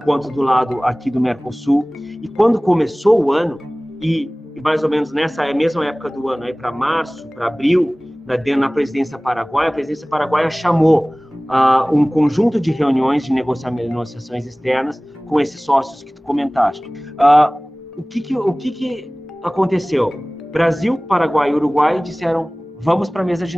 quanto do lado aqui do Mercosul. E quando começou o ano, e, e mais ou menos nessa mesma época do ano, para março, para abril, na, na presidência paraguaia, a presidência paraguaia chamou uh, um conjunto de reuniões de negociações externas com esses sócios que tu comentaste. Uh, o que, que o que, que aconteceu? Brasil, Paraguai e Uruguai disseram: vamos para a mesa de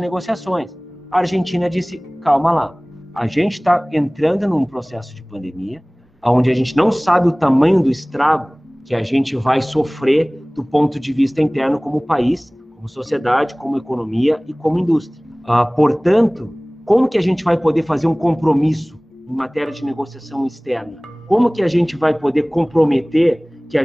negociações. A Argentina disse: calma lá, a gente está entrando num processo de pandemia, onde a gente não sabe o tamanho do estrago que a gente vai sofrer do ponto de vista interno como país, como sociedade, como economia e como indústria. Ah, portanto, como que a gente vai poder fazer um compromisso em matéria de negociação externa? Como que a gente vai poder comprometer que a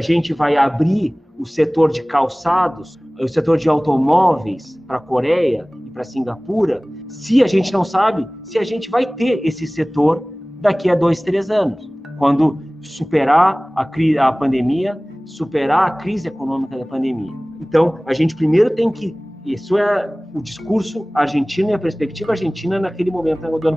gente vai abrir o setor de calçados, o setor de automóveis para a Coreia e para Singapura, se a gente não sabe se a gente vai ter esse setor daqui a dois, três anos, quando superar a, a pandemia, superar a crise econômica da pandemia. Então, a gente primeiro tem que isso é o discurso argentino e a perspectiva argentina naquele momento do ano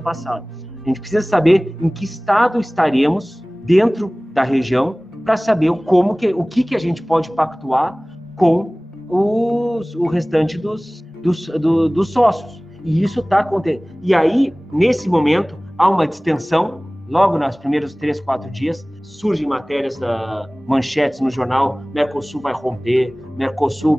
passado. A gente precisa saber em que estado estaremos dentro da região para saber como que, o que, que a gente pode pactuar com os, o restante dos, dos, do, dos sócios. E isso está acontecendo. E aí, nesse momento, há uma distensão. Logo nos primeiros três, quatro dias, surgem matérias da manchetes no jornal: Mercosul vai romper, Mercosul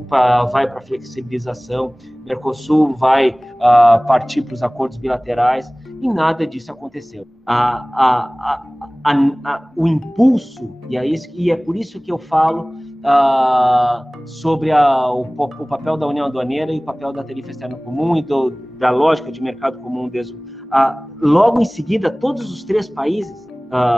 pra, vai para flexibilização, Mercosul vai uh, partir para os acordos bilaterais e nada disso aconteceu. A, a, a, o impulso, e é, isso, e é por isso que eu falo sobre o, o, papel da União Aduaneira e o papel da tarifa externa comum e do, da lógica de mercado comum. Desde, logo em seguida, todos os três países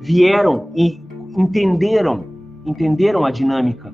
vieram e entenderam, entenderam a dinâmica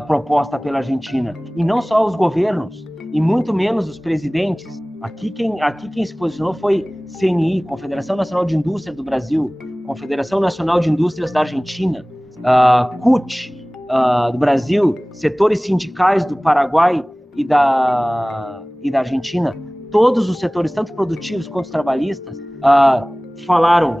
proposta pela Argentina. E não só os governos, e muito menos os presidentes, Aqui quem, aqui quem se posicionou foi CNI, Confederação Nacional de Indústria do Brasil, Confederação Nacional de Indústrias da Argentina, uh, CUT uh, do Brasil, setores sindicais do Paraguai e da, e da Argentina, todos os setores, tanto produtivos quanto trabalhistas, uh, falaram,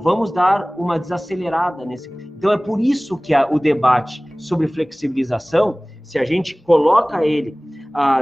vamos dar uma desacelerada nesse. Então é por isso que a, o debate sobre flexibilização, se a gente coloca ele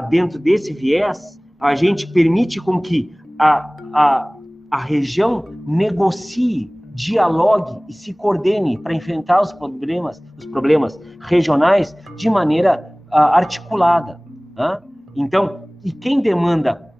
dentro desse viés, a gente permite com que a, a, a região negocie, dialogue e se coordene para enfrentar os problemas, os problemas regionais de maneira uh, articulada. Né? Então, e quem demanda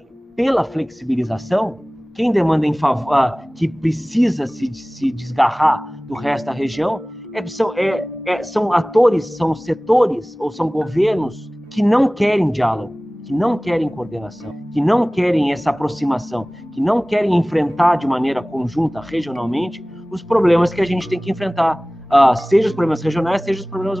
pela flexibilização, quem demanda em favor, uh, que precisa se, se desgarrar do resto da região, é, são, é, é, são atores, são setores ou são governos que não querem diálogo que não querem coordenação, que não querem essa aproximação, que não querem enfrentar de maneira conjunta, regionalmente, os problemas que a gente tem que enfrentar, uh, seja os problemas regionais, seja os problemas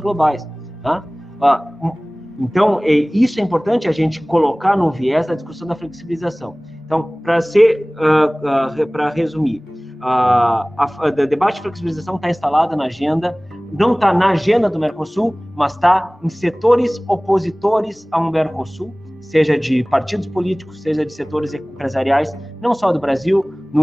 globais. Tá? Uh, então, é, isso é importante a gente colocar no viés da discussão da flexibilização. Então, para ser, uh, para resumir, o debate de flexibilização está instalado na agenda não está na agenda do Mercosul, mas está em setores opositores ao Mercosul seja de partidos políticos, seja de setores empresariais, não só do Brasil, no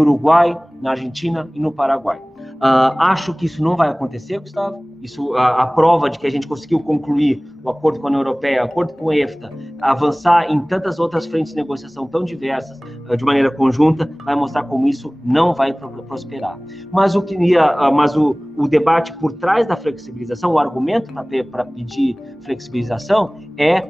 Uruguai, na Argentina e no Paraguai. Uh, acho que isso não vai acontecer, Gustavo. Isso a, a, prova de que a gente conseguiu concluir o acordo com a União Europeia, o acordo com a EFTA, avançar em tantas outras frentes de negociação tão diversas, uh, de maneira conjunta, vai mostrar como isso não vai prosperar. Mas o que ia, uh, mas o, o debate por trás da flexibilização, o argumento para pedir flexibilização é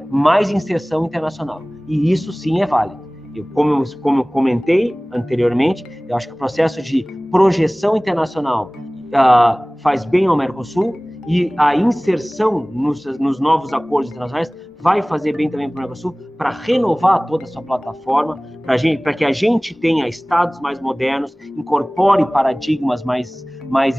mais inserção internacional. E isso sim é válido. Eu, como, como eu comentei anteriormente, eu acho que o processo de projeção internacional uh, faz bem ao Mercosul e a inserção nos, nos novos acordos internacionais vai fazer bem também para o Mercosul para renovar toda a sua plataforma, para que a gente tenha estados mais modernos, incorpore paradigmas mais, mais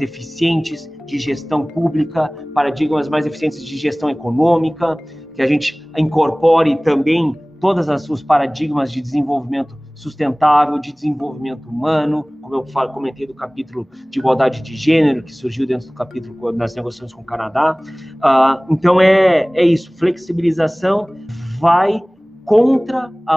eficientes de gestão pública, paradigmas mais eficientes de gestão econômica, que a gente incorpore também todos os paradigmas de desenvolvimento sustentável, de desenvolvimento humano, como eu falo, comentei do capítulo de igualdade de gênero, que surgiu dentro do capítulo nas negociações com o Canadá. Uh, então, é, é isso, flexibilização vai contra a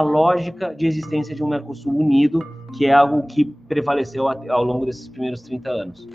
lógica de existência de um Mercosul unido, que é algo que prevaleceu ao longo desses primeiros 30 anos.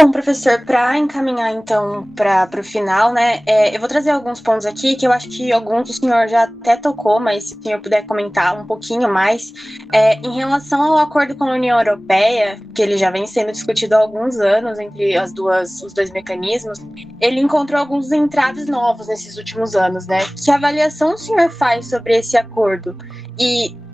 Bom, professor, para encaminhar então para o final, né, é, eu vou trazer alguns pontos aqui que eu acho que alguns o senhor já até tocou, mas se o senhor puder comentar um pouquinho mais, é, em relação ao acordo com a União Europeia, que ele já vem sendo discutido há alguns anos entre as duas, os dois mecanismos, ele encontrou alguns entraves novos nesses últimos anos, né? Que avaliação o senhor faz sobre esse acordo? E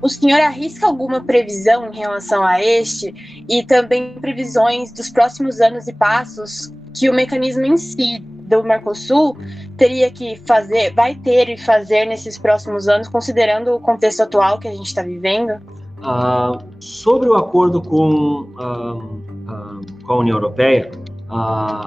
o senhor arrisca alguma previsão em relação a este e também previsões dos próximos anos e passos que o mecanismo em si do Mercosul teria que fazer, vai ter e fazer nesses próximos anos, considerando o contexto atual que a gente está vivendo? Uh, sobre o acordo com, uh, uh, com a União Europeia,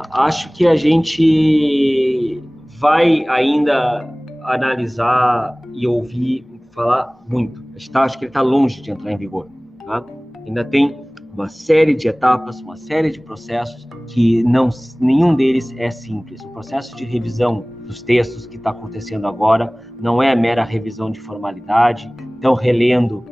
acho que a gente vai ainda analisar e ouvir falar muito. Tá, acho que ele está longe de entrar em vigor. Tá? Ainda tem uma série de etapas, uma série de processos que não nenhum deles é simples. O processo de revisão dos textos que está acontecendo agora não é mera revisão de formalidade, então relendo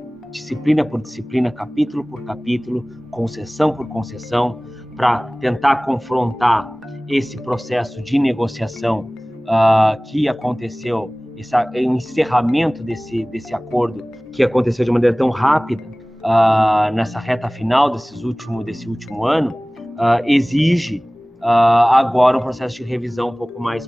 disciplina por disciplina, capítulo por capítulo, concessão por concessão, para tentar confrontar esse processo de negociação uh, que aconteceu esse encerramento desse, desse acordo que aconteceu de maneira tão rápida uh, nessa reta final desses último, desse último ano, uh, exige uh, agora um processo de revisão um pouco mais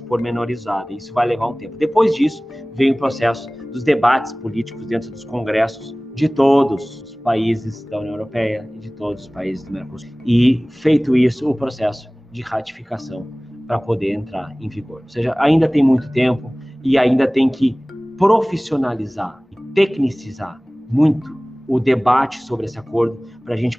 pormenorizado. Isso vai levar um tempo. Depois disso, vem o processo dos debates políticos dentro dos congressos de todos os países da União Europeia e de todos os países do Mercosul. E, feito isso, o processo de ratificação para poder entrar em vigor. Ou seja, ainda tem muito tempo, e ainda tem que profissionalizar e tecnicizar muito o debate sobre esse acordo para a gente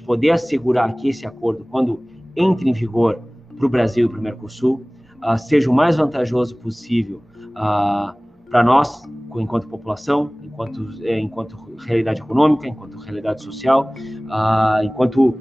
poder assegurar que esse acordo, quando entre em vigor para o Brasil e para o Mercosul, uh, seja o mais vantajoso possível uh, para nós, enquanto população, enquanto, eh, enquanto realidade econômica, enquanto realidade social, uh, enquanto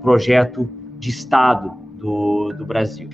projeto de Estado do, do Brasil.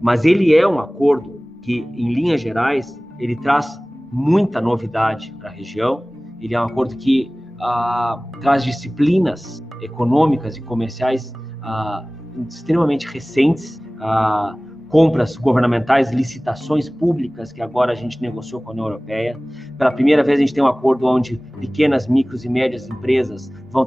mas ele é um acordo que, em linhas gerais, ele traz muita novidade para a região. Ele é um acordo que ah, traz disciplinas econômicas e comerciais ah, extremamente recentes, ah, compras governamentais, licitações públicas que agora a gente negociou com a União Europeia. Pela primeira vez a gente tem um acordo onde pequenas, micros e médias empresas vão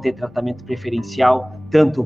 ter tratamento preferencial, tanto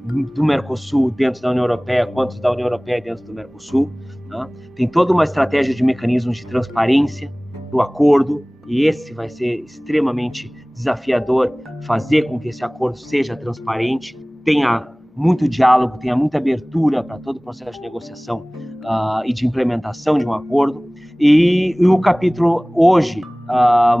do Mercosul dentro da União Europeia quanto da União Europeia dentro do Mercosul. Né? Tem toda uma estratégia de mecanismos de transparência do acordo, e esse vai ser extremamente desafiador fazer com que esse acordo seja transparente, tenha muito diálogo, tenha muita abertura para todo o processo de negociação uh, e de implementação de um acordo. E, e o capítulo hoje uh,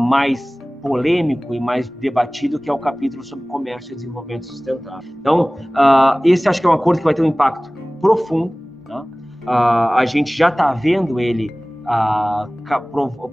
mais polêmico e mais debatido, que é o capítulo sobre comércio e desenvolvimento sustentável. Então, uh, esse acho que é um acordo que vai ter um impacto profundo. Né? a gente já está vendo ele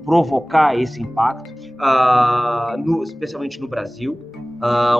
provocar esse impacto, no, especialmente no Brasil.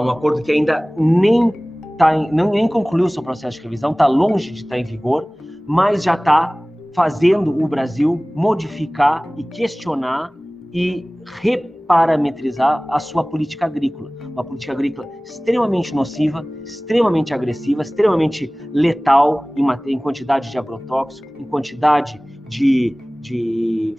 um acordo que ainda nem tá em, não, nem concluiu seu processo de revisão, está longe de estar tá em vigor, mas já está fazendo o Brasil modificar e questionar e reparametrizar a sua política agrícola. Uma política agrícola extremamente nociva, extremamente agressiva, extremamente letal em, em quantidade de agrotóxico, em quantidade de, de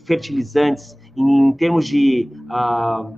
fertilizantes, em, em termos de uh,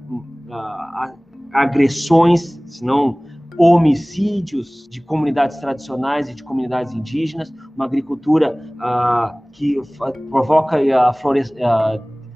uh, agressões, se não homicídios de comunidades tradicionais e de comunidades indígenas, uma agricultura uh, que provoca a floresta,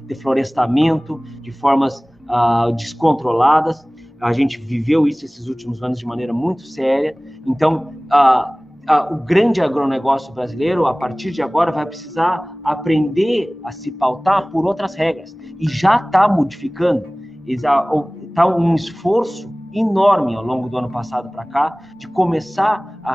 deflorestamento de formas uh, descontroladas. A gente viveu isso esses últimos anos de maneira muito séria. Então, uh, o grande agronegócio brasileiro, a partir de agora, vai precisar aprender a se pautar por outras regras. E já está modificando. Está um esforço enorme ao longo do ano passado para cá de começar a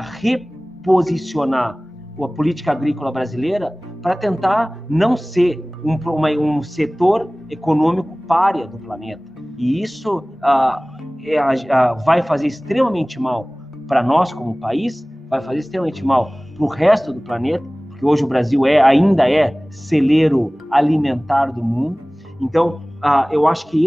reposicionar a política agrícola brasileira para tentar não ser um, uma, um setor econômico párea do planeta. E isso ah, é, ah, vai fazer extremamente mal para nós como país, vai fazer extremamente mal para o resto do planeta, porque hoje o Brasil é ainda é celeiro alimentar do mundo. Então, ah, eu acho que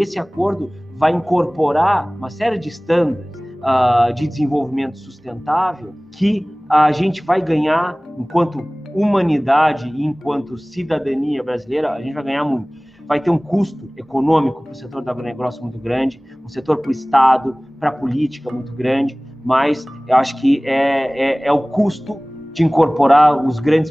esse acordo vai incorporar uma série de estándares ah, de desenvolvimento sustentável que a gente vai ganhar enquanto humanidade e enquanto cidadania brasileira, a gente vai ganhar muito. Vai ter um custo econômico para o setor do agronegócio muito grande, um setor para o Estado, para a política muito grande, mas eu acho que é, é, é o custo de incorporar os grandes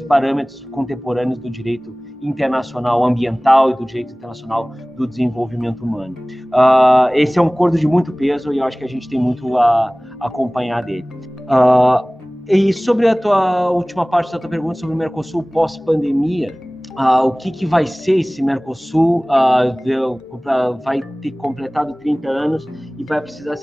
parâmetros contemporâneos do direito internacional ambiental e do direito internacional do desenvolvimento humano. Uh, esse é um acordo de muito peso e eu acho que a gente tem muito a, acompanhar dele. Uh, e sobre a tua última parte da tua pergunta sobre o Mercosul pós-pandemia, uh, o que, que vai ser esse Mercosul? Uh, vai ter completado 30 anos e vai precisar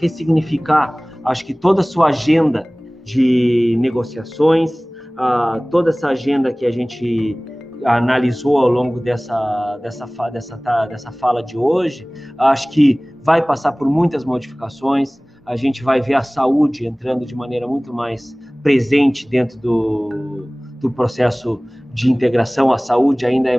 ressignificar, acho que toda a sua agenda de negociações, uh, toda essa agenda que a gente analisou ao longo dessa, dessa, dessa, dessa fala de hoje, acho que vai passar por muitas modificações. A gente vai ver a saúde entrando de maneira muito mais presente dentro do, do processo de integração. A saúde ainda é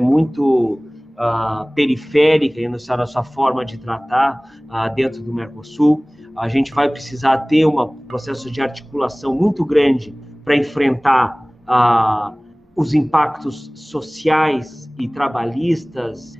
muito uh, periférica na sua, sua forma de tratar uh, dentro do Mercosul. A gente vai precisar ter um processo de articulação muito grande para enfrentar uh, os impactos sociais e trabalhistas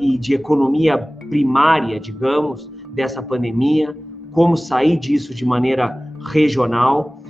e de economia primária, digamos, dessa pandemia, como sair disso de maneira regional.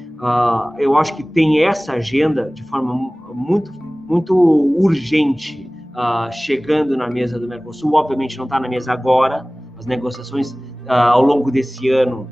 Eu acho que tem essa agenda de forma muito, muito urgente uh, chegando na mesa do Mercosul. Obviamente não está na mesa agora. As negociações uh, ao longo desse ano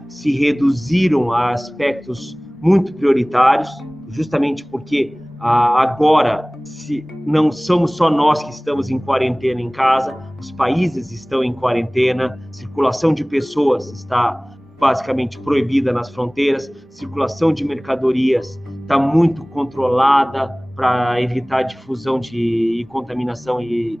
se reduziram a aspectos muito prioritários, justamente porque agora se não somos só nós que estamos em quarentena em casa, os países estão em quarentena, circulação de pessoas está basicamente proibida nas fronteiras, circulação de mercadorias está muito controlada para evitar difusão de e contaminação e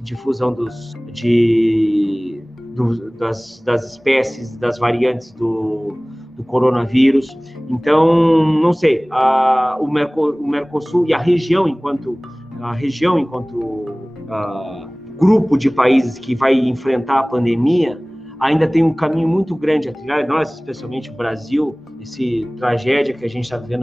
difusão dos, de, do, das, das espécies, das variantes do, do coronavírus. Então, não sei, a, o, o Mercosul e a região enquanto a região enquanto a, grupo de países que vai enfrentar a pandemia ainda tem um caminho muito grande a trilhar, nós, especialmente o Brasil, esse tragédia que a gente está vivendo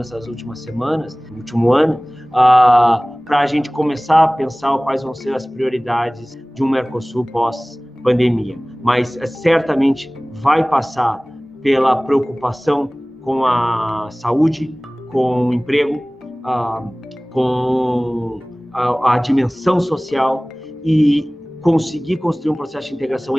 essas últimas semanas, no último ano, uh, para a gente começar a pensar quais vão ser as prioridades de um Mercosul pós-pandemia. Mas uh, certamente vai passar pela preocupação com a saúde, com o emprego, uh, com a, a dimensão social e conseguir construir um processo de integração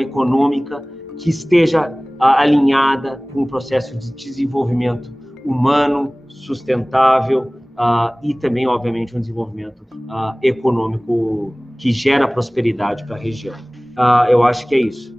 econômica que esteja alinhada com o processo de desenvolvimento humano, sustentável uh, e também, obviamente, um desenvolvimento uh, econômico que gera prosperidade para a região. Uh, eu acho que é isso.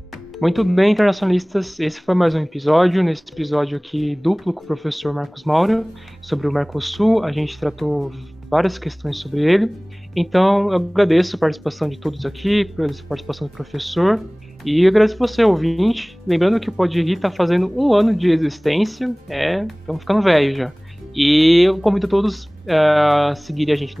Muito bem, internacionalistas, esse foi mais um episódio. Nesse episódio aqui duplo com o professor Marcos Mauro sobre o Mercosul, a gente tratou várias questões sobre ele. Então, eu agradeço a participação de todos aqui, a participação do professor. E agradeço você, ouvinte. Lembrando que o Pode Rir está fazendo um ano de existência. É, estamos ficando velho já. E eu convido todos a seguirem a gente no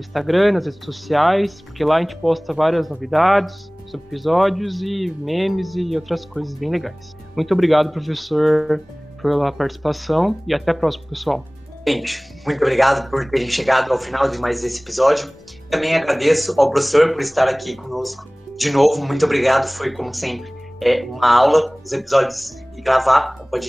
Instagram, nas redes sociais, porque lá a gente posta várias novidades sobre episódios e memes e outras coisas bem legais. Muito obrigado, professor, pela participação e até a próxima, pessoal. Gente, muito obrigado por terem chegado ao final de mais esse episódio. Também agradeço ao professor por estar aqui conosco de novo. Muito obrigado, foi como sempre é uma aula. Os episódios e gravar, pode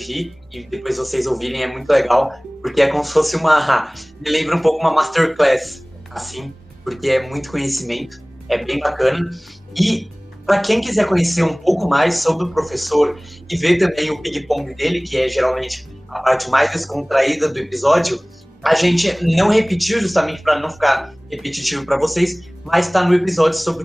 rir, e depois vocês ouvirem, é muito legal, porque é como se fosse uma. Me lembra um pouco uma masterclass, assim, porque é muito conhecimento, é bem bacana. E para quem quiser conhecer um pouco mais sobre o professor e ver também o ping-pong dele, que é geralmente a parte mais descontraída do episódio, a gente não repetiu justamente para não ficar repetitivo para vocês, mas está no episódio sobre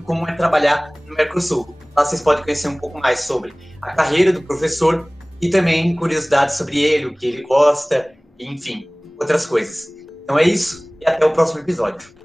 como é trabalhar no Mercosul. Lá vocês podem conhecer um pouco mais sobre a carreira do professor e também curiosidades sobre ele, o que ele gosta, enfim, outras coisas. Então é isso e até o próximo episódio.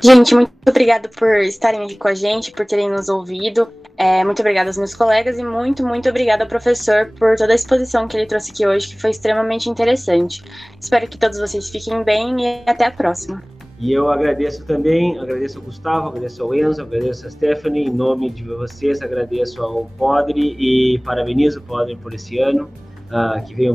Gente, muito obrigado por estarem aqui com a gente, por terem nos ouvido. É, muito obrigada aos meus colegas e muito, muito obrigada ao professor por toda a exposição que ele trouxe aqui hoje, que foi extremamente interessante. Espero que todos vocês fiquem bem e até a próxima. E eu agradeço também, agradeço ao Gustavo, agradeço ao Enzo, agradeço a Stephanie, em nome de vocês, agradeço ao Podre e parabenizo o Podre por esse ano, uh, que venham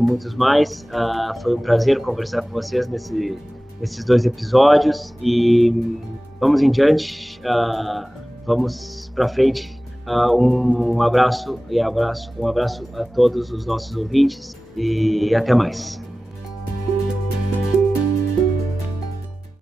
muitos mais. Uh, foi um prazer conversar com vocês nesse, nesses dois episódios e vamos em diante, uh, vamos para frente um abraço e abraço, um abraço a todos os nossos ouvintes e até mais.